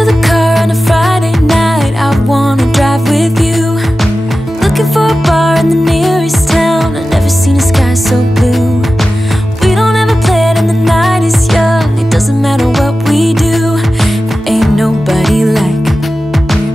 to the car on a Friday night. I wanna drive with you. Looking for a bar in the nearest town. I've never seen a sky so blue. We don't ever play it, and the night is young. It doesn't matter what we do. There ain't nobody like.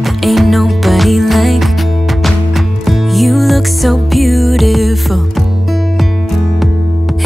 There ain't nobody like. You look so beautiful.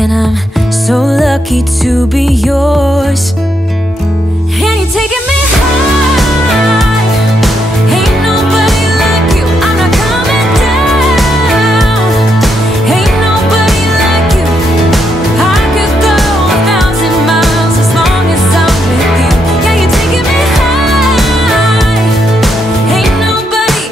And I'm so lucky to be yours.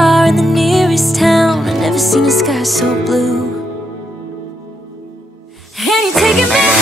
bar in the nearest town. I've never seen a sky so blue. And you're taking me